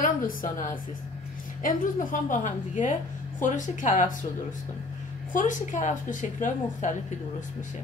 سلام دوستان عزیز. امروز می‌خوام با هم دیگه خورش کرفس رو درست کنیم. خورش کرفس به شکلهای مختلفی درست میشه.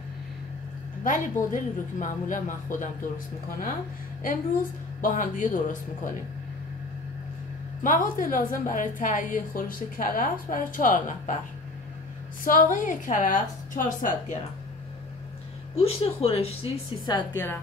ولی مدلی رو که معمولا من خودم درست می‌کنم امروز با هم دیگه درست می‌کنیم. مواد لازم برای تهیه خورش کرفس برای چهار نفر. ساقه کرفس 400 گرم. گوشت خورشتی 300 گرم.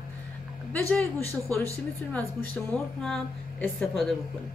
به جای گوشت خورشتی می‌تونیم از گوشت مرغ هم استفاده بکنیم.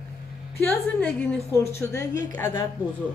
پیاز نگینی خرد شده یک عدد بزرگ.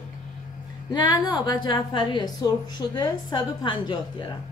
نعنا و جعفری سرخ شده 150 گرم.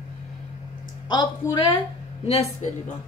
آبقوره نصف لیوان.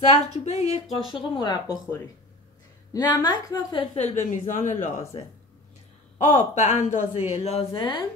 زرچوبه یک قاشق مربا خوری. نمک و فلفل به میزان لازم. آب به اندازه لازم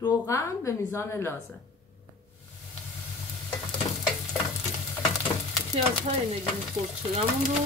روغن به میزان لازم. پیاز های نگین خورد رو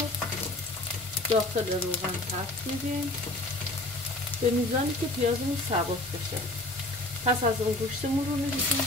داخل روغن تفت میدیم. به میزانی که پیازمون سبک بشه. پس از اون گوشتمون رو میریزیم.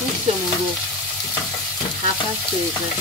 گوشتمون رو هفتش دقیقه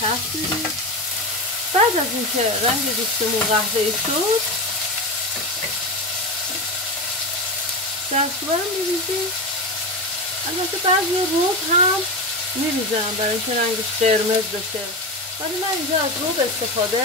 تفت میدیم. بعد از اینکه رنگ گوشتمون قهوه‌ای شد دستورم میریزیم البته بعضی روب هم میریزم برای اینکه رنگش قرمز بشه. ولی من اینجا از روب استفاده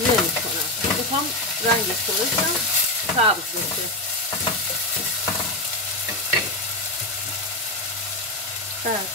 نمی کنم می‌خوام رنگ خورشم سبز بشه. بعد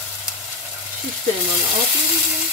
شیش پیمان آب میریزیم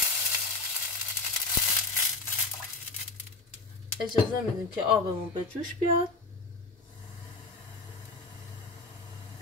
اجازه میدیم که آبمون به جوش بیاد.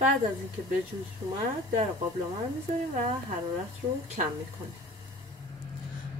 بعد از اینکه به جوش اومد در قابلمه رو می‌ذاریم و حرارت رو کم می‌کنیم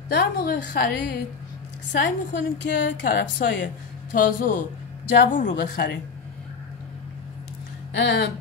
در موقع خرید سعی می‌کنیم که کرفسای تازه و جوون رو بخریم.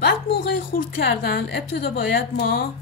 بعد موقع خورد کردن ابتدا باید ما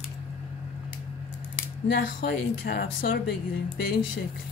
نخهای این کرفسا رو بگیریم به این شکل.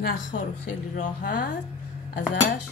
نخها رو خیلی راحت ازش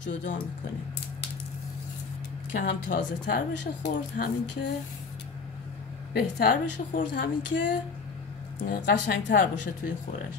جدا می‌کنیم. که هم تازه تر بشه خورد همین که بهتر بشه خورد همین که قشنگ تر باشه توی خورش.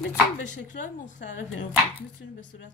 می‌تونیم به های مختلف اینو خورد. می‌تونیم به صورت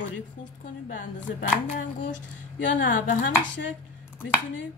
قریب خورد کنیم به اندازه بند انگشت یا نه به همین شکل می‌تونیم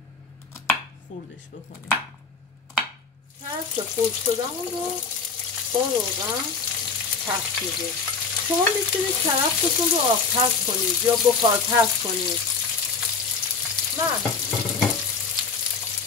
خوردش بکنیم پس خورد شدن رو با روغن تفت میدیم شما می‌تونید کرفتتون رو آب کنید یا بخار کنید. من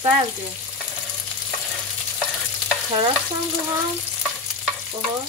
برگ کرفتم رو هم. باها.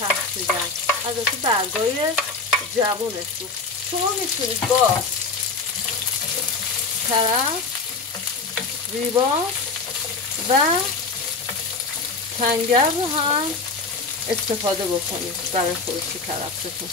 تخت میدم. البته برگای جوونش بود. شما می‌تونید با کرفت ریبان و کنگر رو هم استفاده بکنید برای خورشی کرفتتون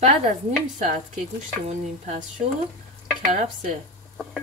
بعد از نیم ساعت که گوشتمون نیم پس شد کرفس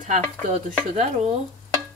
تفت داده شده رو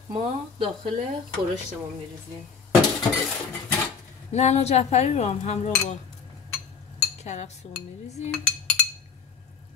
ما داخل خورشتمون میریزیم. نعنا جعفری رو هم همراه با کرفسمون میریزیم.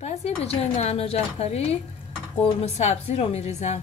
بعضی به جای نعنا جعفری قرمه سبزی رو میریزم.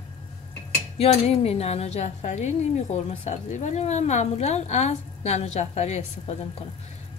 یا نیمی نعنا جعفری نیمی قرمه سبزی. ولی من معمولا از نعنا جعفری استفاده می‌کنم.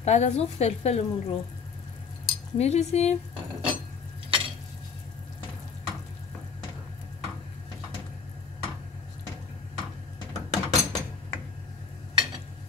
بعد از اون فلفلمون رو میریزیم.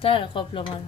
در قابلمه رو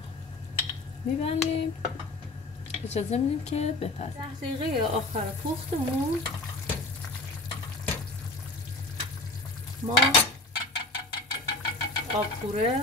میبندیم. اجازه میدیم که بپز ده دقیقه آخر پختمون. ما آبپوره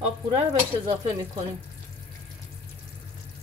آبپوره رو بهش اضافه می‌کنیم.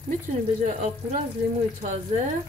می‌تونیم به جای آبپوره از لیموی تازه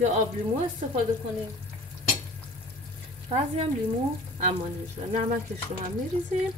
یا آب لیمو استفاده کنیم. بعضی هم لیمو امانی شده نمکش رو هم میریزیم.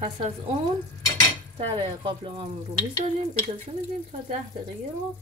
پس از اون در قابلممون رو می‌ذاریم. اجازه میدیم تا ده دقیقه رو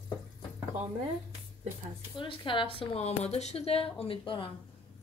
کامل بپزیم. خورش کرفس ما آماده شده. امیدوارم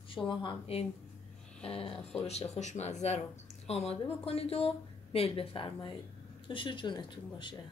شما هم این خورش خوشمزه رو آماده بکنید و میل بفرمایید. توش جونتون باشه.